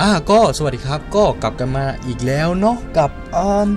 อ่าก็สวัสดีครับก็กลับกันมาอีกแล้วเนาะกับอ่า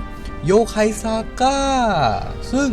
โยไคซาก้าซึ่ง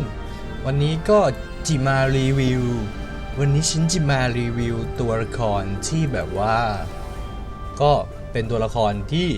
วันนี้ก็จิมารีวิว วันนี้ฉันจิมารีวิวตัวละครที่แบบว่า ก็เป็นตัวละครที่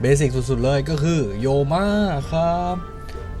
เบสิกสุดๆเลยก็คือโยมาครับ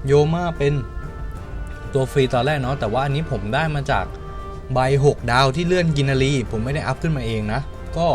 โยมาเป็นตัวฟรีตอนแรกเนาะแต่ว่าอันนี้ผมได้มาจากใบ 6 ดาวที่เลื่อนกินนารีผมไม่ได้อัพขึ้นมาเองนะ ก็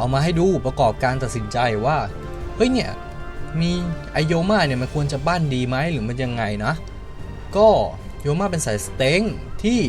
เอามาให้ดูประกอบการตัดสินใจว่า เฮ้ยเนี่ย มีไอโยมาเนี่ยมันควรจะบ้านดีไหมหรือมันยังไงนะ ก็โยมาเป็นสายสเต็งที่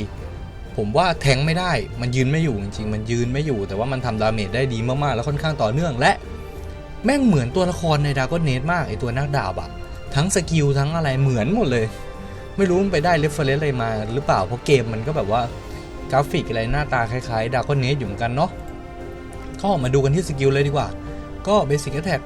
ผมว่าแทงไม่ได้ มันยืนไม่อยู่จริงๆ มันยืนไม่อยู่ แต่ว่ามันทำดาเมจได้ดีมากๆ แล้วค่อนข้างต่อเนื่องและ แม่งเหมือนตัวละครในดาร์กเนสมากไอตัวนักดาบอะทั้งสกิลทั้งอะไรเหมือนหมดเลย ไม่รู้มันไปได้เรฟเฟรนซ์อะไรมาหรือเปล่า เพราะเกมมันก็แบบว่ากราฟิกอะไรหน้าตาคล้ายๆดาร์กเนสอยู่เหมือนกันเนาะ ก็มาดูกันที่สกิลเลยดีกว่า ก็เบสิ c แ t แท็ก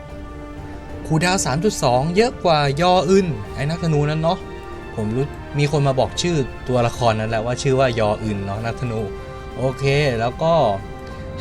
คูดาว 3.2 เยอะกว่ายออื่นไอ้นักธนูนั้นเนาะผมรู้มีคนมาบอกชื่อตัวละครนั้นแหละว่าชื่อว่ายออื่นเนาะนักธนู โอเคแล้วก็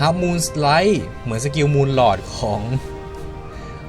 ฮาร์มูนสไลด์เหมือนสกิลมูนหลอดของ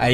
ไอ้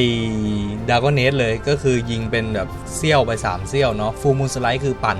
ดากอนเนสเลยก็คือยิงเป็นแบบเซี่ยวไป 3 เซี่ยวเนาะฟูมูนสไลด์คือปั่น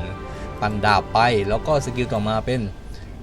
ปั่นดาบไป แล้วก็สกิลต่อมาเป็น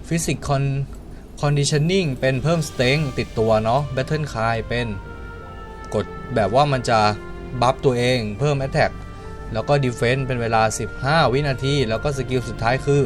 ฟิสิกคอน conditioning เป็นเพิ่ม strength ติดตัวเนาะ battle cry เป็นกดแบบว่ามันจะบัฟตัวเองเพิ่ม attack แล้วก็ defense เป็นเวลา 15 วินาที แล้วก็สกิลสุดท้ายคือ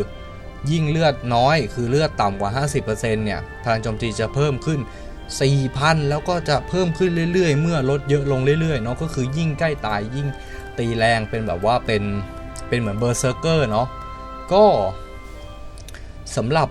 ยิ่งเลือดน้อยคือเลือดต่ำกว่า 50%เนี่ยพลังโจมตีจะเพิ่มขึ้น 4,000 แล้วก็จะเพิ่มขึ้นเรื่อย ๆ เมื่อลดเยอะลงเรื่อยๆเนาะก็คือยิ่งใกล้ตายยิ่งตีแรงเป็นแบบว่าเป็นเป็นเหมือนเบอร์เซอร์เกอร์เนาะก็สำหรับ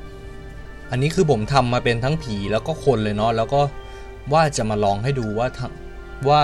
อันนี้คือผมทำมาเป็นทั้งผีแล้วก็คนเลยเนาะแล้วก็ว่าจะมาลองให้ดูว่าทั้งว่า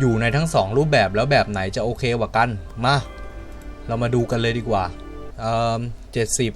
อยู่ในทั้งสองรูปแบบแล้วแบบไหนจะโอเคกว่ากันมา เรามาดูกันเลยดีกว่าเอ่อเจ็ดสิบ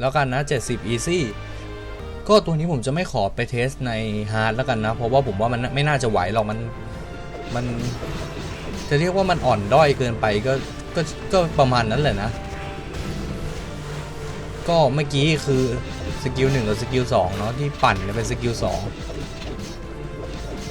แล้วกันนะ 70 easy ก็ตัวนี้ผมจะไม่ขอไปเทสในฮาร์ดแล้วกันนะ เพราะว่าผมว่ามันไม่น่าจะไหวหรอกมันมันจะเรียกว่ามันอ่อนด้อยเกินไปก็ก็ก็ประมาณนั้นแหละนะ ก็เมื่อกี้คือ สกิลหนึ่งกับสกิลสองเนาะที่ปั่นเนี่ยเป็นสกิลสอง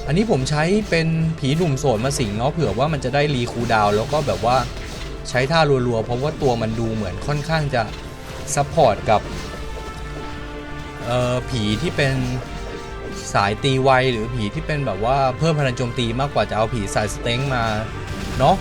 อันนี้ผมใช้เป็นผีหนุ่มโสดมาสิงเนาะเผื่อว่ามันจะได้รีคูดาวแล้วก็แบบว่าใช้ท่ารัวๆ เพราะว่าตัวมันดูเหมือนค่อนข้างจะซัพพอร์ตกับเอ่อผีที่เป็นสายตีไวหรือผีที่เป็นแบบว่าเพิ่มพลังโจมตีมากกว่าจะเอาผีสายสเต็งมาเนาะ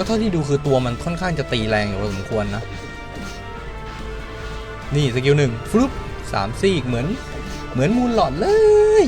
ก็เท่าที่ดูคือตัวมันค่อนข้างจะตีแรงอยู่พอสมควรนะ นี่สกิลหนึ่งฟลุปสามซีกเหมือนเหมือนมูลหลอดเลย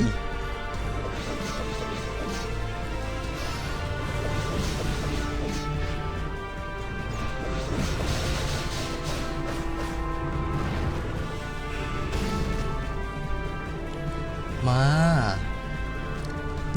มา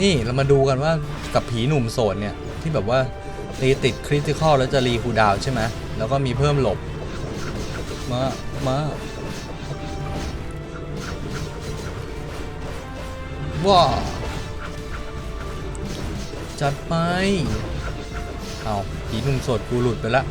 นี่เรามาดูกันว่ากับผีหนุ่มโสดเนี่ย ที่แบบว่า ตีติดคริติคอลแล้วจะรีคูดาวใช่ไหมแล้วก็มีเพิ่มหลบ มา มาว้าจัดไป เอาผีหนุ่มสดกูหลุดไปละ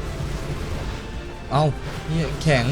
เอาเนี่ยแข็ง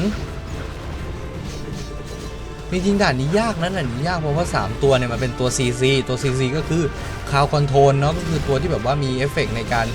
จริงๆด่านนี้ยากนะด่านนี้ยากเพราะว่า 3 ตัวเนี่ยมันเป็นตัว CC ตัว CC ก็คือคาวคอนโทรลเนาะก็คือตัวที่แบบว่ามีเอฟเฟกต์ในการ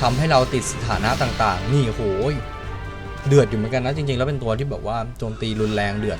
ทำให้เราติดสถานะต่างๆ นี่โหยเดือดอยู่เหมือนกันนะจริงๆ แล้วเป็นตัวที่แบบว่าโจมตีรุนแรงเดือด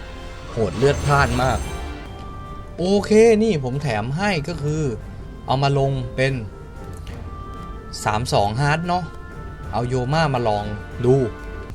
โหดเลือดพล่านมาก โอเคนี่ผมแถมให้ก็คือ เอามาลงเป็น 3-2ฮาร์ดเนาะเอาโยมามาลองดู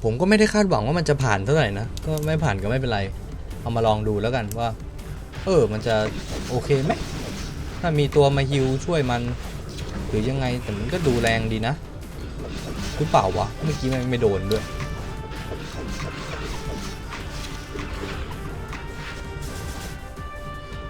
ผมก็ไม่ได้คาดหวังว่ามันจะผ่านเท่าไหร่นะ ก็ไม่ผ่านก็ไม่เป็นไร เอามาลองดูแล้วกันว่า เออมันจะโอเคไหมถ้ามีตัวมาฮิวช่วยมัน หรือยังไงแต่มันก็ดูแรงดีนะ หรือเปล่าวะ เมื่อกี้มันไม่โดนด้วย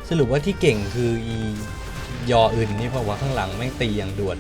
สรุปว่าที่เก่งคืออียออื่นนี่เพราะว่าข้างหลังแม่งตีอย่างด่วน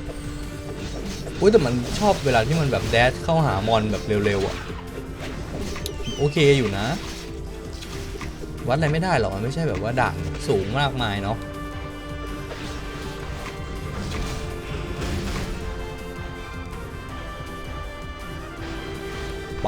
อุ้ยแต่มันชอบเวลาที่มันแบบแดชเข้าหามอนแบบเร็วๆอะ โอเคอยู่นะ วัดอะไรไม่ได้หรอกมันไม่ใช่แบบว่าด่านสูงมากมายเนาะ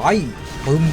ไปปึ้ม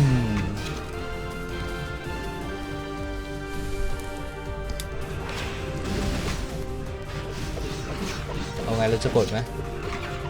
เอาไงเราจะกดไหม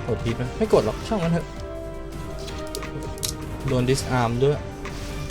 กดพีดไหมไม่กดหรอกช่างมันเถอะโดนดิสอาร์มด้วย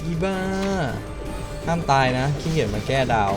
อีบ้าห้ามตายนะขี้เกียจมาแก้ดาว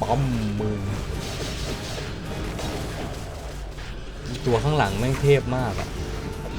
ป้อมมือ ตัวข้างหลังแม่งเทพมากอะ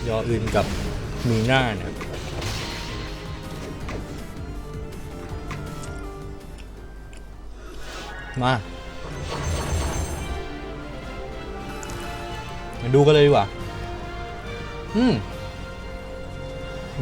ยออื่นกับมีหน้าเนี่ยมา มาดูกันเลยดีกว่า อืม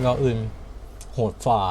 ยออื่น โหดฝ่า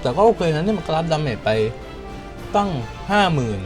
แต่ก็โอเคนะนี่มันกรับดาเมจไปตั้งห้าหมื่น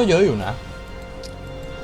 ก็เยอะอยู่นะ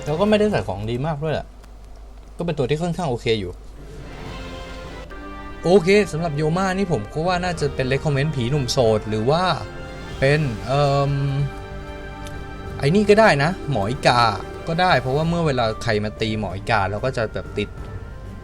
แล้วก็ไม่ได้ใส่ของดีมากด้วยแหละก็เป็นตัวที่ค่อนข้างโอเคอยู่ โอเคสำหรับโยมานี่ผมก็ว่าน่าจะเป็น recommend ผีหนุ่มโสด หรือว่าเป็นเอ่อไอ้นี่ก็ได้นะ หมออีกาก็ได้ เพราะว่าเมื่อเวลาใครมาตีหมออีกาเราก็จะแบบติด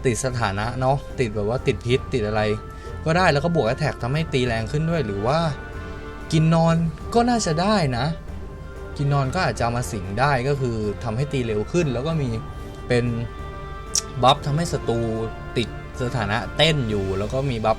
ติดสถานะเนาะติดแบบว่าติดพิษติดอะไร ก็ได้แล้วก็บวกแท็กทำให้ตีแรงขึ้นด้วยหรือว่า กินนอนก็น่าจะได้นะ กินนอนก็อาจจะมาสิงได้ก็คือทำให้ตีเร็วขึ้น แล้วก็มีเป็นบัฟทำให้ศัตรูติดสถานะเต้นอยู่ แล้วก็มีบัฟ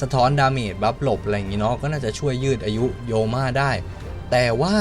สะท้อนดาเมจบัฟหลบอะไรอย่างงี้เนาะก็น่าจะช่วยยืดอายุโยมาได้ แต่ว่า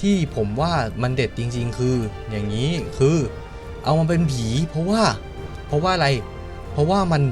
ที่ผมว่ามันเด็ดจริง ๆ คืออย่างนี้คือเอามาเป็นผีเพราะว่าเพราะว่าอะไร เพราะว่ามัน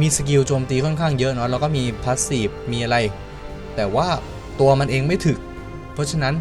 มีสกิลโจมตีค่อนข้างเยอะเนาะแล้วก็มีพาสซีฟมีอะไร แต่ว่าตัวมันเองไม่ถึก เพราะฉะนั้น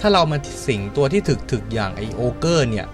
ถ้าเรามาสิงตัวที่ถึกถึกอย่างไอโอเกอร์เนี่ย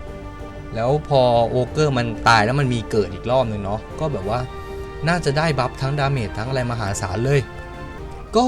แล้วพอโอเกอร์มันตายแล้วมันมีเกิดอีกรอบหนึ่งเนาะก็แบบว่าน่าจะได้บัฟทั้งดาเมจทั้งอะไรมหาศาลเลย ก็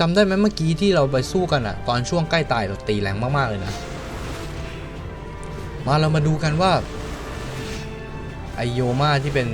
จำได้ไหมเมื่อกี้ที่เราไปสู้กันอะตอนช่วงใกล้ตายเราตีแรงมาก ๆ เลยนะ มาเรามาดูกันว่าไอโยมาที่เป็น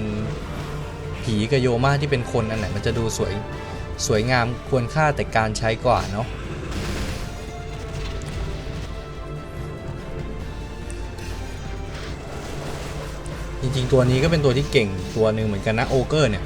ผีกับโยมาที่เป็นคนอันไหนมันจะดูสวย สวยงามควรค่าแต่การใช้กว่าเนาะจริงๆ ตัวนี้ก็เป็นตัวที่เก่งตัวหนึ่งเหมือนกันนะโอเกอร์เนี่ย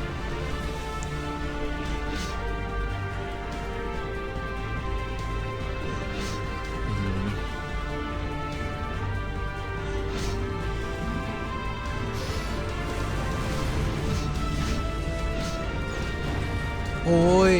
โอ้ย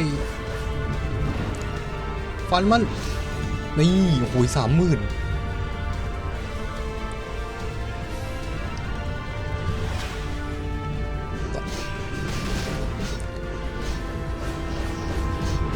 ฟันมัน นี่โอ้โหสามหมื่น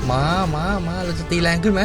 มา มา มา เราจะตีแรงขึ้นไหม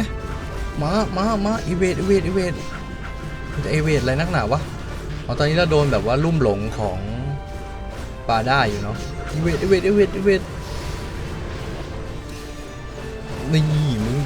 มา มา มาอีเวทอีเวทอีเวทจะเอเวทอะไรนักหนาวะอ๋อตอนนี้เราโดนแบบว่าลุ่มหลงของปาด้าอยู่เนาะอีเวทอีเวทอีเวทอีเวท นี่มึง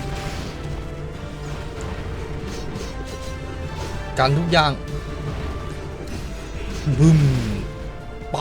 การทุกอย่างบึมไป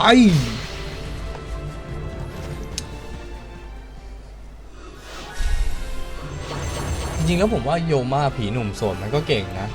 จริงๆแล้วผมว่าโยมาผีหนุ่มโสดมันก็เก่งนะ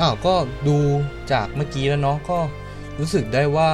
อ้าว ก็ดูจากเมื่อกี้แล้วเนาะก็รู้สึกได้ว่า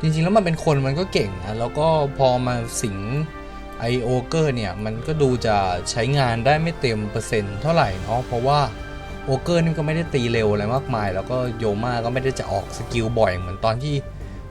จริงๆแล้วมันเป็นคนมันก็เก่งนะ แล้วก็พอมาสิง ไอโอเกอร์เนี่ย มันก็ดูจะใช้งานได้ไม่เต็มเปอร์เซ็นต์เท่าไหร่เนาะเพราะว่าโอเกอร์นี่ก็ไม่ได้ตีเร็วอะไรมากมาย แล้วก็โยมาก็ไม่ได้จะออกสกิลบ่อยเหมือนตอนที่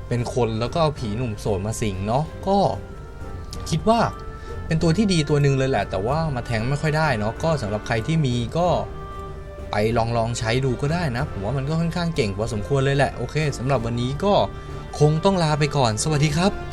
เป็นคนแล้วก็เอาผีหนุ่มโสดมาสิงเนาะก็คิดว่าเป็นตัวที่ดีตัวหนึ่งเลยแหละ แต่ว่ามาแทงไม่ค่อยได้เนาะก็สำหรับใครที่มีก็ไปลองลองใช้ดูก็ได้นะ ผมว่ามันก็ค่อนข้างเก่งพอสมควรเลยแหละ โอเคสำหรับวันนี้ก็คงต้องลาไปก่อน สวัสดีครับ